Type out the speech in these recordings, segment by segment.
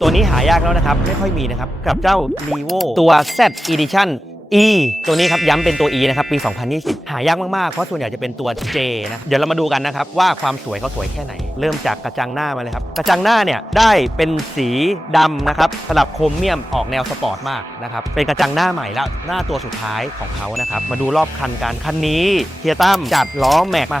ตัวนี้หายากแล้วนะครับ ไม่ค่อยมีนะครับ กับเจ้า Levo ตัว Z Edition E ตัวนี้ครับย้ำเป็นตัว E นะครับปี 2020 หายากมาก ๆ เพราะส่วนใหญ่จะเป็นตัว J นะเดี๋ยวเรามาดูกันนะครับว่าความสวยเขาสวยแค่ไหน เริ่มจากกระจังหน้ามาเลยครับ กระจังหน้าเนี่ยได้เป็นสีดำนะครับสลับโครเมียมออกแนวสปอร์ตมากนะครับเป็นกระจังหน้าใหม่แล้วหน้าตัวสุดท้ายของเขานะครับมาดูรอบคันกันคันนี้เฮียตั้มจัดล้อแม็กมา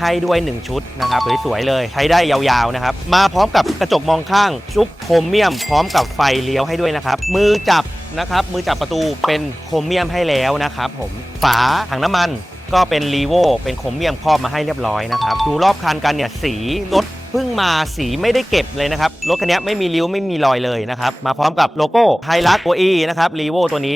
ให้ด้วย 1 ชุดนะครับสวยๆเลยใช้ได้ยาวๆนะครับมาพร้อมกับกระจกมองข้างชุบโครเมียม พร้อมกับไฟเลี้ยวให้ด้วยนะครับมือจับ นะครับมือจับประตูเป็นโครเมียมให้แล้วนะครับผมฝาถังน้ำมันก็เป็นรีโวเป็นโครเมียมครอบมาให้เรียบร้อยนะครับดูรอบคันกันเนี่ยสีรถ เพิ่งมาสีไม่ได้เก็บเลยนะครับ รถคันนี้ไม่มีริ้วไม่มีรอยเลยนะครับ มาพร้อมกับโลโก้ไฮรักตัว E นะครับรีโวตัวนี้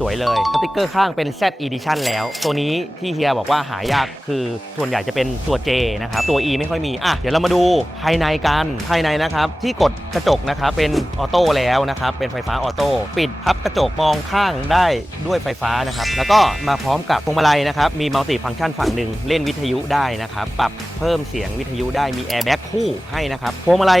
สวย ๆ เลยสติกเกอร์ข้างเป็น Z Edition แล้ว ตัวนี้ที่เฮียบอกว่าหายากคือส่วนใหญ่จะเป็นตัว J นะครับ ตัว E ไม่ค่อยมี อะ เดี๋ยวเรามาดูภายในกันภายในนะครับ ที่กดกระจกนะครับ เป็นออโต้แล้วนะครับ เป็นไฟฟ้าออโต้ปิดพับกระจกมองข้างได้ด้วยไฟฟ้านะครับแล้วก็มาพร้อมกับพวงมาลัยนะครับมีมัลติฟัง c t ชันฝั่งหนึ่งเล่นวิทยุได้นะครับปรับเพิ่มเสียงวิทยุได้มีแอร์แบ็กคู่ให้นะครับพวงมาลัย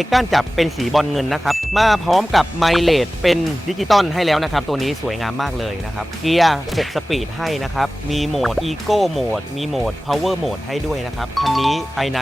ก้านจับเป็นสีบอลเงินนะครับมาพร้อมกับไมเลดเป็นดิจิตอลให้แล้วนะครับ ตัวนี้สวยงามมากเลยนะครับ เกียร์ 6 สปีดให้นะครับ มีโหมด Eco โหมด มีโหมด Power โหมดให้ด้วยนะครับ คันนี้ภายใน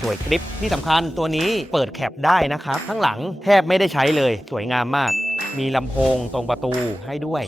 สวยกริปที่สำคัญตัวนี้เปิดแคปได้นะครับ ข้างหลังแทบไม่ได้ใช้เลย สวยงามมาก มีลำโพงตรงประตูให้ด้วย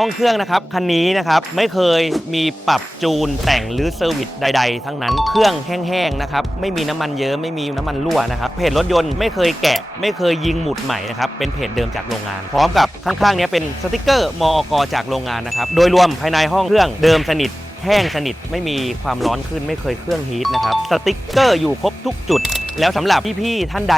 ห้องเครื่องนะครับคันนี้นะครับไม่เคยมีปรับจูนแต่งหรือเซอร์วิสใด ๆ ทั้งนั้นเครื่องแห้งๆนะครับไม่มีน้ำมันเยอะไม่มีน้ำมันรั่วนะครับเพจรถยนต์ไม่เคยแกะ ไม่เคยยิงหมุดใหม่นะครับเป็นเพจเดิมจากโรงงาน พร้อมกับข้างๆนี้เป็นสติกเกอร์มอกจากโรงงานนะครับโดยรวมภายในห้องเครื่องเดิมสนิทแห้งสนิทไม่มีความร้อนขึ้นไม่เคยเครื่องฮีทนะครับสติกเกอร์อยู่ครบทุกจุด แล้วสำหรับพี่ๆท่านใด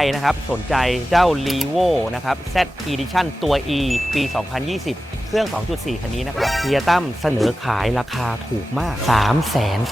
นะครับ สนใจเจ้า r e v o นะครับ Z Edition ตัว E ปี 2020 เครื่อง 2.4 คันนี้นะครับเฮียตั้มเสนอขายราคาถูกมาก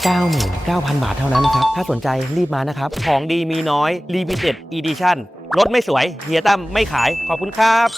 399,000 บาทเท่านั้นนะครับ ถ้าสนใจรีบมานะครับ ของดีมีน้อย Limited Edition รถไม่สวยเฮียตั้มไม่ขายขอบคุณครับ